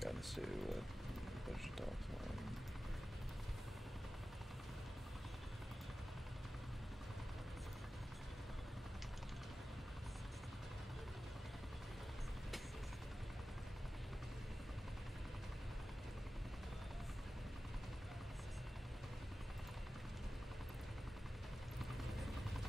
Gotta see what Bush talks on.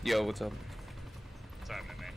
Yo, what's up? What's happening, man?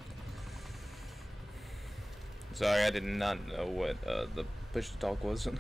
Sorry, I did not know what uh, the push to talk was. You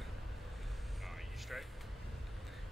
straight?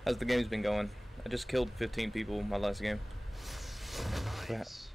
How's the game's been going? I just killed 15 people my last game. Nice.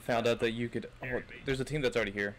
Found out that you could. Oh, there's a team that's already here.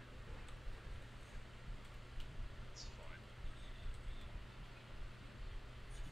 It's fun.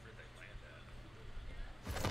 Where'd they land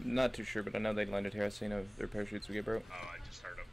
at? Not too sure, but I know they landed here. I seen uh, their parachutes would get broke. Oh, I just heard them.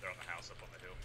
They're on the house up on the hill.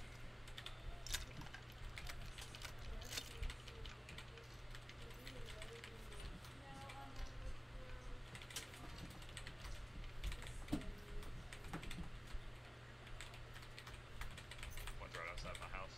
One's right outside my house.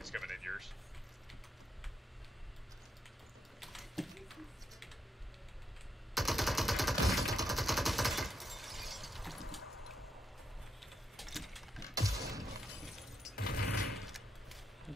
It's coming in yours.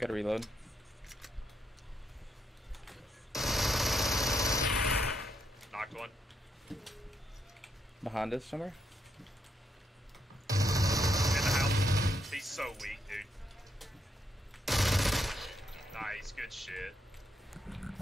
Gotta reload. Knocked one. Behind us somewhere? In the house. He's so weak, dude. Nice, good shit.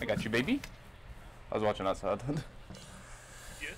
I got you, baby. I was watching outside. Good.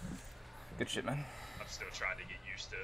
Good shit, man. I'm still trying to get used to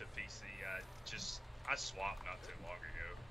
the PC. I just I swapped not too long ago.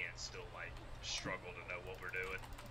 Hands still like struggle to know what we're doing.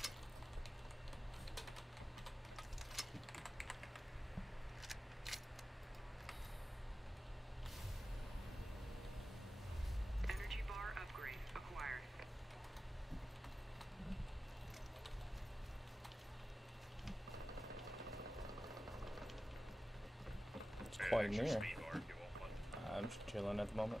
Quite near. speed bar if you want one. I'm just chilling at the moment.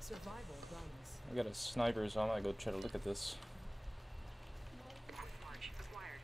Survival guns. I got a sniper, so I'm gonna go try to look at this. Quick march acquired.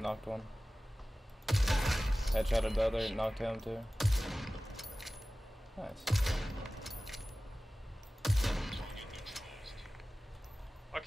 Knocked one. Headshotted the other, knocked him too. Nice.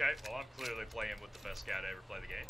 Okay, well I'm clearly playing with the best guy to ever play the game.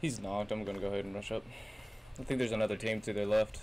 He's knocked. I'm gonna go ahead and rush up. I think there's another team to their left.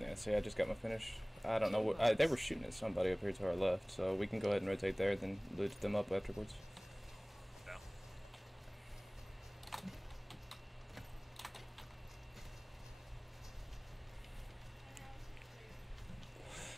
Yeah, see, I just got my finish. I don't know what I, they were shooting at somebody up here to our left, so we can go ahead and rotate there, then loot them up afterwards.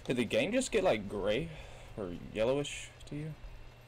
Did the game just get like gray or yellowish to you?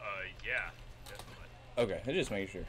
Uh, yeah, definitely. Okay, I just making sure.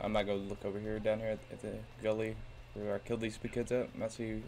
I might go look over here, down here at, at the gully where I killed these kids at. Might see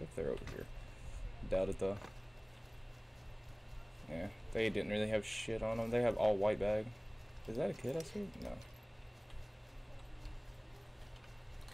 if they're over here. Doubt it though. Yeah, they didn't really have shit on them. They have all white bag. Is that a kid I see? No.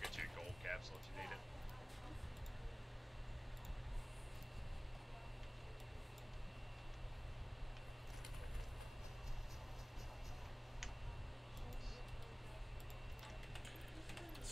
Get you a gold capsule if you need it.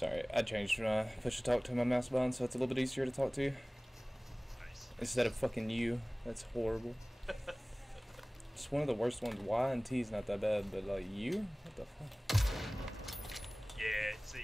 Sorry, I changed my push to talk to my mouse button so it's a little bit easier to talk to you Nice. instead of fucking you. That's horrible. it's one of the worst ones. Y and T is not that bad, but like you, what the fuck? Yeah, see,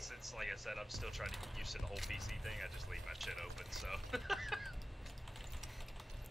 since like I said, I'm still trying to get used to the whole PC thing. I just leave my shit open, so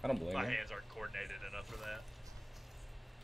I don't blame my you. hands aren't coordinated enough for that.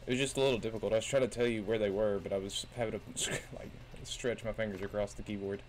It was just a little difficult. I was trying to tell you where they were, but I was having to like stretch my fingers across the keyboard.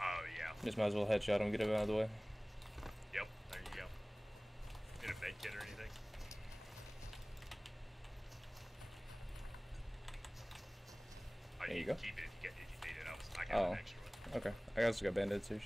Oh yeah. Just might as well headshot them, get him out of the way. Yep. There you go. Need a med kit or anything? Oh, There you go. Keep it if you, get, if you need it. I, was, I got Oh. an extra one. Okay, I also got. Here.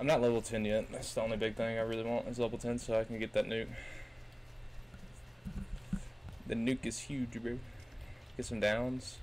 I'm not level 10 yet. That's the only big thing I really want is level 10 so I can get that nuke. The nuke is huge, bro. Get some downs.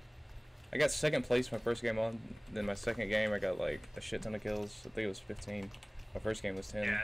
I got second place my first game on. Then my second game, I got like a shit ton of kills. I think it was 15. My first game was 10. Yeah.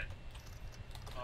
Uh,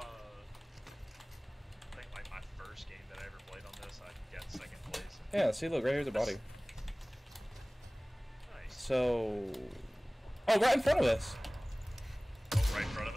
I think like my first game that I ever played on this, I got second place. Yeah, see, look, right here's a body. Nice. So. Oh, right in front of us. Oh, right in front of us.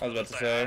I was about to Say, say.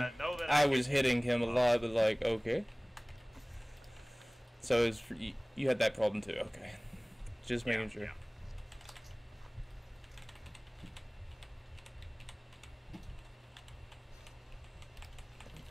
I I I was hitting him a lot, but like, okay. So it's you, you had that problem too, okay. Just Yeah, sure. yeah.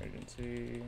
Emergency.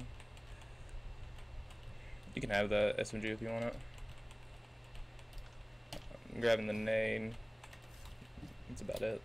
You can have the SMG if you want it. I'm grabbing the nade. That's about it.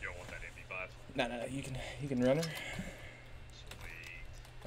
You don't want that MP5. No, no, no. You can you can run her. Sweet.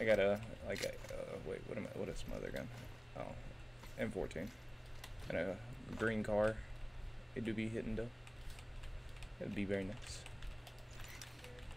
I got a like a uh, wait. What am I? What is my other gun? Oh, M14 and a green car. It do be hitting though. It'd be very nice.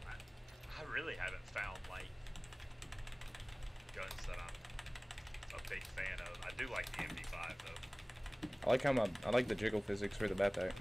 I really haven't found like guns that I'm a big fan of. I do like the MP5 though. I like how my I like the jiggle physics for the backpack.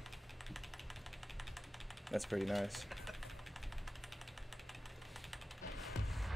That's pretty nice.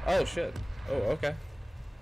Oh shit. Oh okay.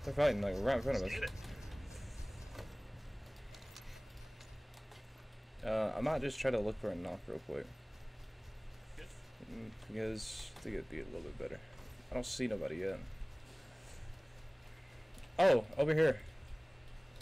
They're fighting like right in front of us. Let's get it. Uh, I might just try to look for a knock real quick. Because I think it'd be a little bit better. I don't see nobody yet. Oh, over here.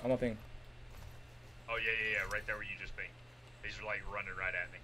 I'm up in. Oh yeah, yeah, yeah, right there where you just been. These are like running right at me.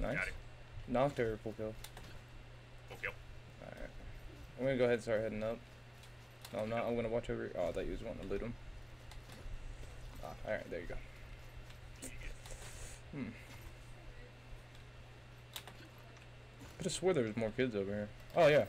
Nice. Knocked her full kill. Full kill. Alright. I'm gonna go ahead and start heading up. No, I'm not. I'm gonna watch over. Oh, I thought you was wanting to loot him. Ah, alright, there you go. Hmm. I have swore there was more kids over here. Oh, yeah.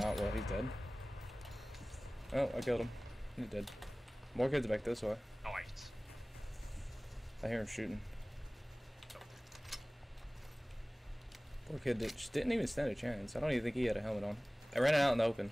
Oh, well, he's dead. Oh, I killed him. He's dead. More kids back this way. Nice. I hear him shooting. Poor kid did, just didn't even stand a chance. I don't even think he had a helmet on. I ran it out in the open.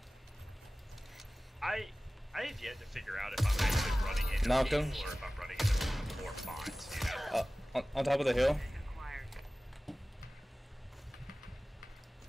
I I have yet to figure out if I'm actually running into Knocked him. or if I'm running into more bots. You know. Uh, on, on top of the hill.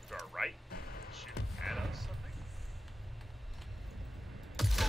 To our right, shooting at us. I think.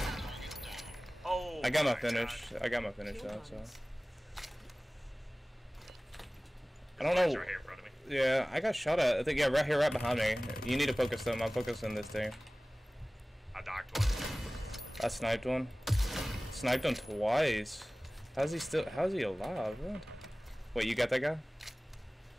Oh. I got my God. finish. I got my finish Kill though, so. I don't There's know. Right here in front of me. Yeah, I got shot at. I think, yeah, right here, right behind me. You need to focus them. I'm focusing this thing. I knocked one. I sniped one. Sniped him twice. How's he still, how's he alive? What? Wait, you got that guy?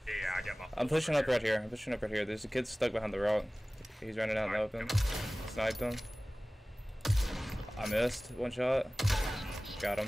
Yeah, I got my. I'm pushing up right here. I'm pushing up right here. There's a kid stuck behind the rock. He's running out in the open. Sniped him. I missed one shot. Got him.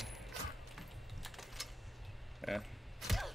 Yeah.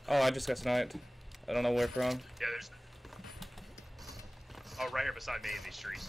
Oh, I just got sniped. I don't know where from. Yeah, there's. Oh, right here beside me in these trees.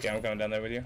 Yeah, I'm coming down there with you.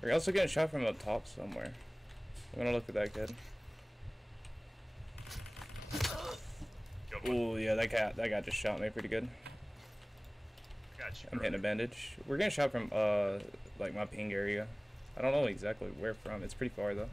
We're also getting shot from up top somewhere. I'm gonna look at that kid. Ooh, yeah, that cat, that guy just shot me pretty good. I got got you. I'm bro. hitting a bandage. We're getting shot from uh like my ping area. I don't know exactly where from. It's pretty far though.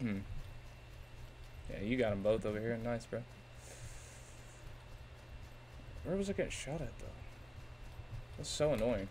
Hmm. Yeah, you got them both over here. Nice, bro. Where was I getting shot at though? That's so annoying.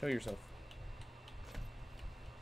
Show yourself.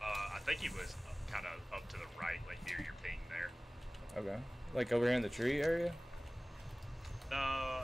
Uh, I think he was kind of up to the right, like near your ping there. Okay. Like over here in the tree area? No,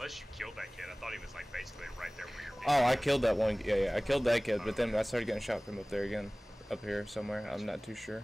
unless you killed that kid, I thought he was like basically right there where your ping. Oh, I killed that one. Yeah, yeah, I killed that kid, but then I started getting shot from up there again. Up here somewhere. I'm not too sure.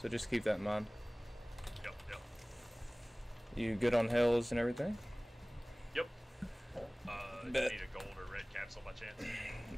So just keep that in mind. Yep, yep, You good on hills and everything? yep. Uh, need a gold or red capsule by chance?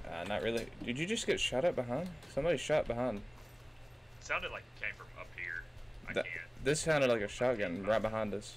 Uh, not really. Did you just get shot at behind? Somebody shot behind. sounded like it came from up here. I That- can't. This sounded like a shotgun right behind us.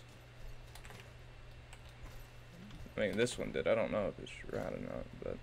I mean, this one did. I don't know if it's right or not, but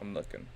I'm looking.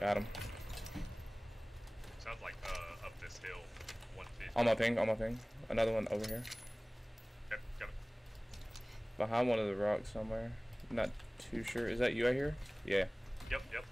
Got him. Sounds like uh up this hill, 150. On my ping, on my ping. Another one over here. Yep, coming. Behind one of the rocks somewhere. Not too sure. Is that you right here? Yeah. Yep, yep.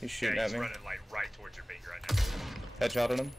He's shooting yeah, at he's me. running like right towards your ping right now. Headshot at him.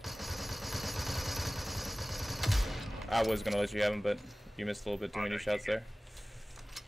I was gonna let you have him, but you missed a little bit too many shots there.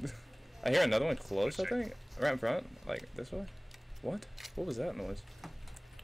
I hear another one close, I think. Right in front. Like this way. What? What was that noise?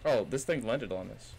Oh, this thing landed on us.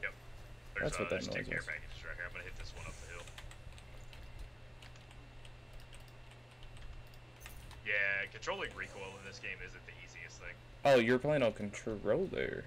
There's, That's what that noise was. I'm gonna hit this one up the hill. Yeah, controlling recoil in this game isn't the easiest thing. Oh, you're playing on controller.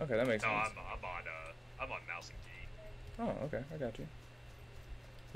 Okay, that makes No, sense. I'm, I'm on uh, I'm on mouse and key. Oh, okay, I got you.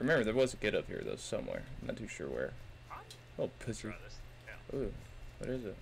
Remember, there was a get up here though somewhere. Not too sure where. Oh, pussy. Ooh, what is it?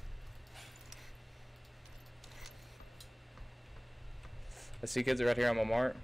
I see kids right here on my mark.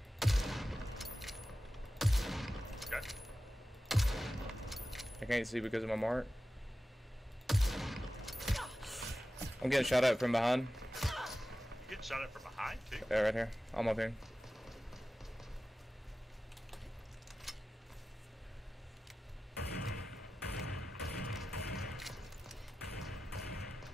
I can't see because of my mark. I'm getting shot at from behind. You getting shot at from behind too. Yeah, right here. I'm up ping.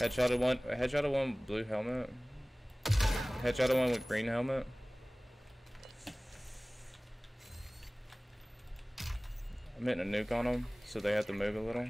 Headshot of one. Headshot of one blue helmet. Headshot of one with green helmet. I'm hitting a nuke on them, so they have to move a little.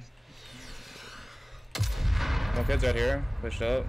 My kid's right here. Pushed up.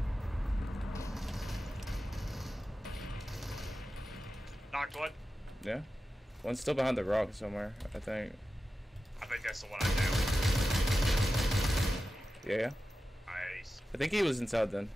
Knocked one. Yeah. One's still behind the rock somewhere, I think. I think that's the one I downed. Yeah, yeah. I think he was inside then.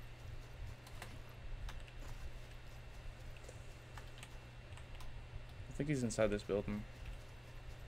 I think he's inside this building.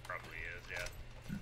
Probably is. Yeah.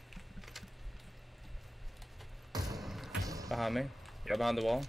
Behind me. Right behind the wall.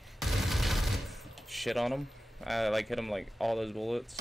Shit on him. I like hit him like all those bullets.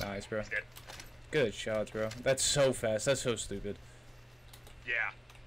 Nice, bro. Good shots, bro. That's so fast. That's so stupid. Yeah.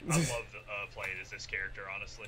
I love the, uh, playing as this character, honestly.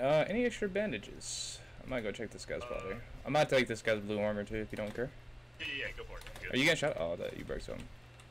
Uh, any extra bandages? I might go check this guy's Uh, body. I might take this guy's blue armor too, if you don't care. Yeah, yeah, yeah, go for it. Good. Are you getting shot? Oh, that you broke something.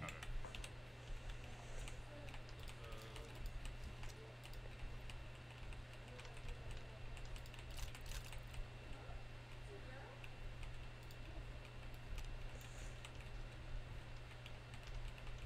Okay.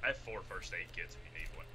I have four first aid kits if you need one.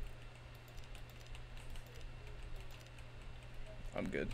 I'm good.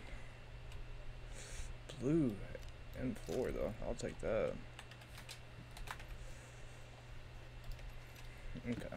Blue M4 though. I'll take that. Okay.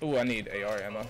Oh, I need AR ammo.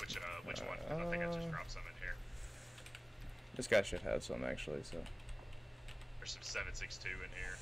Which uh, which one? 'Cause I think I just Uh, dropped some in here. This guy should have some actually, so. There's some 7.62 in here.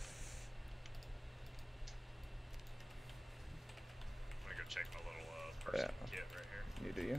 I'm gonna go check my little uh, person Yeah. kit right here. You?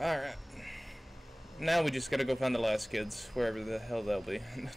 Alright. Now we just gotta go find the last kids, wherever the hell they'll be.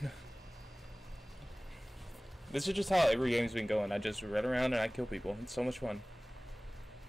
this is just how every game's been going. I just run around and I kill people. It's so much fun.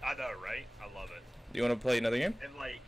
I know, right? I love it. Do you want to play another game? And like,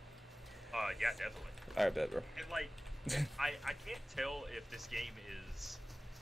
uh, yeah, definitely. Alright, bet, bro. And like, I I can't tell if this game is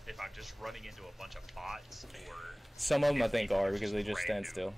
if I'm just running into a bunch of bots or Some of them I think are because they just stand new. still.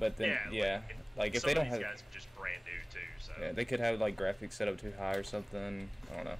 But then, yeah, yeah, Like, like, if they don't these have, guys are just brand new too, so yeah, they could have like graphics set up too high or something. I don't know.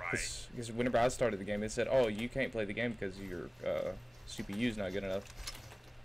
right. Because whenever I started the game, it said, "Oh, you can't play the game because your uh, CPU's not good enough."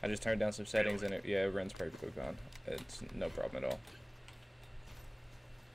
I just turned down some settings and it, yeah, it runs perfectly fine. It's no problem at all.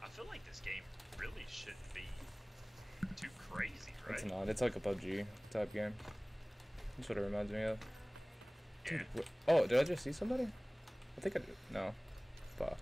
I feel like this game really shouldn't be too crazy, right? It's not. It's like a PUBG type game. That's what it reminds me of. Yeah. Dude, oh, did I just see somebody? I think I did. No. Fuck.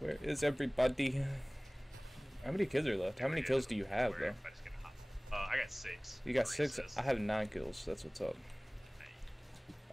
Where is everybody? How many kills are left? How many kills do you have, though? Everybody's gonna hop. Uh, I got six. You got Three six. assists. I have nine kills. That's what's up.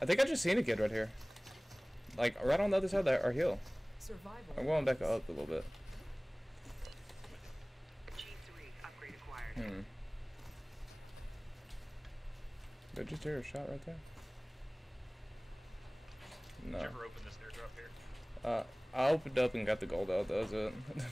I think I just seen a kid right here. Like, right on the other side of that, our hill. Survival. I'm going back up a little bit. G3 upgrade acquired. Hmm. Did I just hear a shot right there? Did No. you ever open this airdrop here? Uh, I opened up and got the gold out. That was it.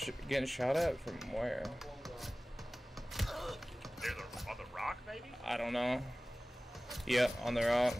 Sh- getting shot at from where? Near the on the rock, maybe? I don't know. Yep, on the rock.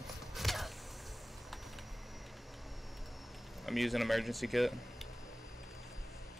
I'm using emergency kit.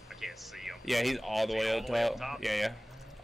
I can't see him. Yeah, he's all the way all up the way up top. Yeah, yeah.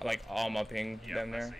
I Like all my ping Yep, down there. him.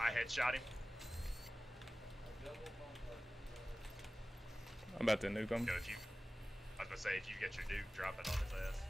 I headshot him. I'm about to nuke him. No, if you, I was gonna say if you get your nuke, drop it on his ass.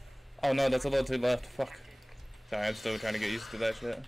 Oh no, that's a little too left. Fuck. Sorry, I'm still trying to get used to that shit.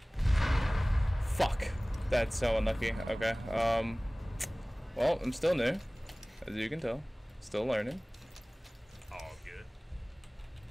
Fuck. That's so unlucky. Okay. Um. Well, I'm still new, as you can tell. Still learning. Oh, good.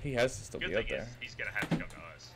He has to still Good be up there. is he's gonna have to come to us.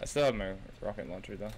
I still have my rocket launcher though.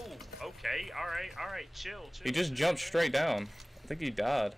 Oh, okay. All right, all right. Chill, chill. He just jumped straight down. I think he died.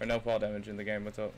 Or no fall damage in the game. What's up?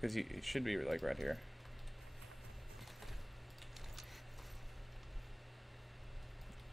Because he, he should be like right here.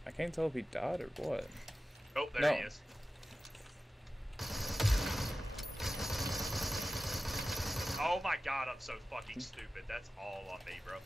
I can't tell if he died or what. Oh, there No. he is. Oh my god, I'm so fucking stupid. That's all on me, bro.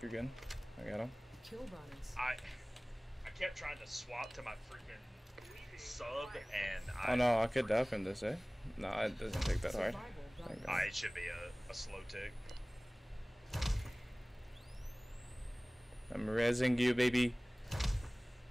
You're good. I got him. Kill bonus. I I kept trying to swap to my freaking sub and I Oh no, I could die from this, eh? No, it doesn't take that hard. Survival bonus. Thank I, it should be a, a slow tick. I'm rezzing you, baby.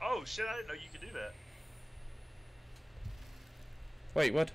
Oh shit, I didn't know you could do that. Wait, what?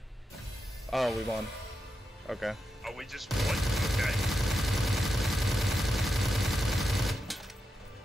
Oh, we won. Okay. Oh, we just won. Okay,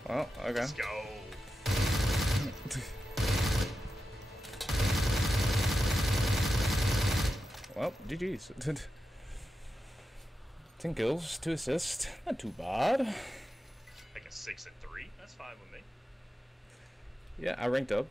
Well, okay. let's go. Well, GG's. 10 kills, 2 assists. Not too bad. Like a six and three. That's fine with me. Yeah, I ranked up.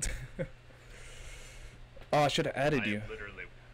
oh, I should have added I you.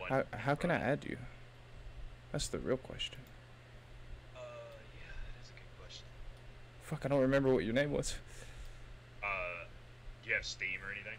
How, how can I add you? That's the real question. Uh, yeah, that is a good question. Fuck, I don't remember what your name was. Uh, do you have Steam or anything?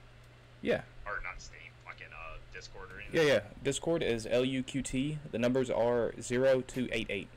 Yeah. Or not Steam, fucking uh, Discord or anything? Yeah, yeah. Discord is L U Q T. The numbers are 0288.